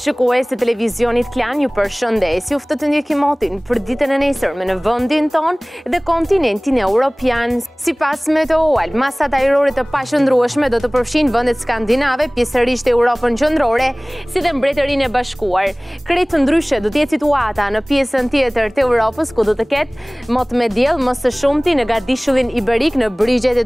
Shikues të televizionit Klan ju përshëndes, ju ftoj të ndiqni motin për ditën e nesërme në vendin tonë dhe kontinentin Europian. Sipas Meteoalb, masat ajrore të paqëndrueshme do të përfshijnë vendet skandinave, pjesërisht Europën Qendrore, si dhe Mbretërinë e Bashkuar. Krejt ndryshe do të jetë situata në pjesën tjetër të Europës, ku do të ketë mot me diell më së shumti në Gadishullin Iberik, në brigjet e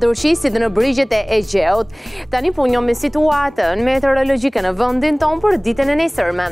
Turqisë si dhe në brigjet e Egjeut. Tani po njihemi me situatën meteorologjike në vendin tonë për ditën e nesërme.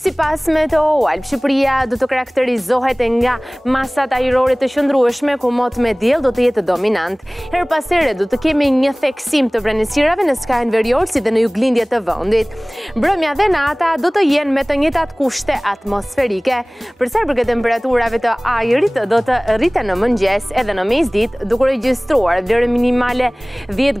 Sipas Meteoalb, Shqipëria do të karakterizohet nga Masat ajrore të qëndrueshme ku mot me diell do të jetë dominant. Herë pas here do të kemi një theksim të vranësirave në skajin verior si dhe në juglindje të vendit. Mbrëmja dhe nata do të jenë me të njëjtat kushte atmosferike. Për sa u përket temperaturave të ajrit do të rriten në mëngjes edhe në mesditë duke regjistruar vlerën minimale 10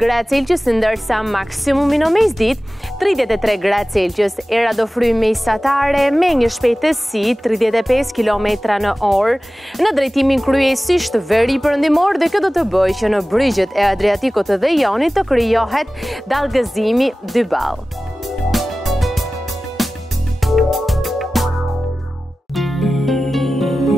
gradë Celsius ndërsa maksimumi në mesditë 33 gradë Celsius. Era do fryjë mesatare me një shpejtësi 35 km në orë në drejtimin kryesisht veriperëndimor dhe kjo do të bëjë që në brigjet e Adriatikut dhe Jonit të krijohet dallgëzimi dy ballë.